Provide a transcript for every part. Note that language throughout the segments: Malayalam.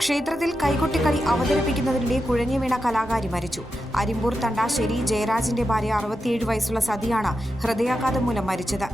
ക്ഷേത്രത്തിൽ കൈകൊട്ടിക്കളി അവതരിപ്പിക്കുന്നതിനിടെ കുഴഞ്ഞു വീണ കലാകാരി മരിച്ചു. അരിമ്പൂർ തണ്ടാശ്ശേരി ജയരാജിന്റെ ഭാര്യ അറുപത്തിയേഴ് വയസ്സുള്ള സതിയാണ് ഹൃദയാഘാതം മൂലം മരിച്ചത്.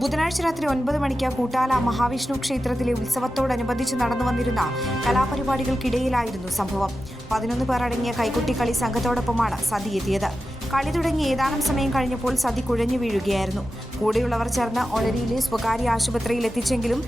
ബുധനാഴ്ച രാത്രി ഒൻപത് മണിക്ക് കൂട്ടാല മഹാവിഷ്ണു ക്ഷേത്രത്തിലെ ഉത്സവത്തോടനുബന്ധിച്ച് നടന്നു വന്നിരുന്ന കലാപരിപാടികൾക്കിടയിലായിരുന്നു സംഭവം. പതിനൊന്ന് പേർ അടങ്ങിയ കൈകൊട്ടിക്കളി സംഘത്തോടൊപ്പമാണ് സതി എത്തിയത്. കളി തുടങ്ങി ഏതാനും സമയം കഴിഞ്ഞപ്പോൾ സതി കുഴഞ്ഞു വീഴുകയായിരുന്നു കൂടെയുള്ളവർ ചേർന്ന് ഒളരിയിലെ സ്വകാര്യ ആശുപത്രിയിൽ എത്തിച്ചെങ്കിലും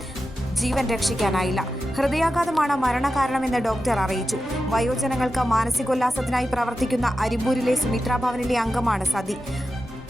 ജീവൻ രക്ഷിക്കാനായില്ല. ഹൃദയാഘാതമാണ് മരണകാരണമെന്ന് ഡോക്ടർ അറിയിച്ചു. വയോജനങ്ങൾക്ക് മാനസികോല്ലാസത്തിനായി പ്രവർത്തിക്കുന്ന അരിമ്പൂരിലെ സുമിത്ര ഭവനിലെ അംഗമാണ് സതി.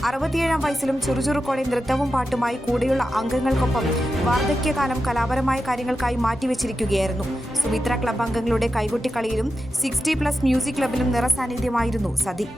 അറുപത്തിയേഴാം വയസ്സിലും ചുറുചുറുക്കോടെ നൃത്തവും പാട്ടുമായി കൂടെയുള്ള അംഗങ്ങൾക്കൊപ്പം വാർദ്ധക്യകാലം കലാപരമായ കാര്യങ്ങൾക്കായി മാറ്റിവെച്ചിരിക്കുകയായിരുന്നു. സുമിത്ര ക്ലബ് അംഗങ്ങളുടെ കൈകൊട്ടിക്കളിയിലും സിക്സ്റ്റി പ്ലസ് മ്യൂസിക് ക്ലബിലും നിറസാന്നിധ്യമായിരുന്നു സതി.